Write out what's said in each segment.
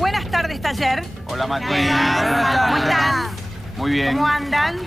Buenas tardes, taller. Hola, Mati. ¿Cómo están? Muy bien. ¿Cómo andan?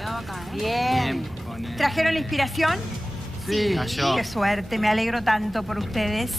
Bien. ¿Trajeron la inspiración? Sí. Cayó. Qué suerte, me alegro tanto por ustedes.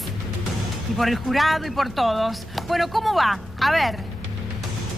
Y por el jurado y por todos. Bueno, ¿cómo va? A ver.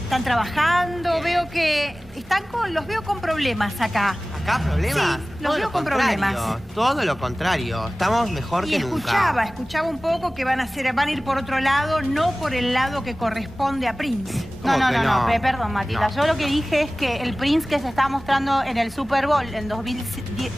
¿Están trabajando? Veo que están con, los veo con problemas acá. ¿Acá problemas? Sí, los Todo veo lo con contrario, problemas. Todo lo contrario. Estamos mejor Y que escuchaba, nunca. escuchaba un poco que van a hacer, van a ir por otro lado, no por el lado que corresponde a Prince. ¿Cómo No, no, no, no? pe- perdón, Matilda. No. Yo lo que dije es que el Prince que se estaba mostrando en el Super Bowl en 2000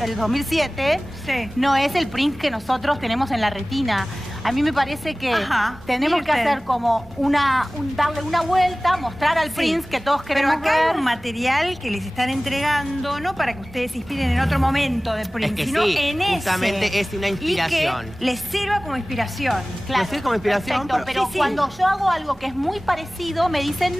el 2007 Sí. no es el Prince que nosotros tenemos en la retina. A mí me parece que Ajá, tenemos que hacer como una, un, darle una vuelta, mostrar al Sí. Prince que todos Pero queremos acá hay un material que les están entregando, no para que ustedes se inspiren en otro momento de Prince, que sino sí, en ese. justamente es una inspiración. Y que les sirva como inspiración. Claro, Nos sirve como inspiración, perfecto, pero- pero Sí, sí. cuando yo hago algo que es muy parecido, me dicen,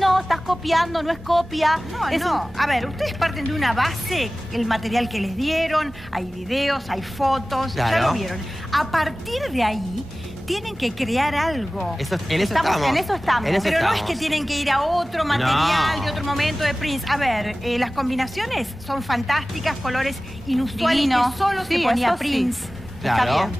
no, estás copiando, no es copia. No, Es no. A ver, ustedes parten de una base, el material que les dieron, hay videos, hay fotos, ya lo vieron. A partir de ahí, tienen que crear algo. Eso- en eso Estamos- estamos. en eso estamos. En eso Pero no es que tienen que ir a otro material No. de otro momento de Prince. A ver, eh, las combinaciones son fantásticas, colores inusuales Divino. que solo Sí, se ponía sí. Prince. Está Claro. bien,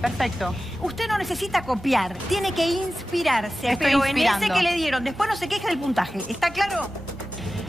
perfecto. Usted no necesita copiar, tiene que inspirarse. Estoy pero en inspirando. ese que le dieron, después no se queja del puntaje. ¿Está claro?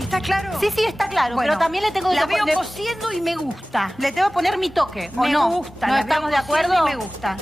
¿Está claro? Sí, sí, está claro, Bueno, pero también le tengo que La veo le- cosiendo y me gusta. Le tengo que poner mi toque, ¿o Me no? gusta. ¿No la estamos veo de acuerdo? y me gusta.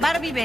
Barbie Bell.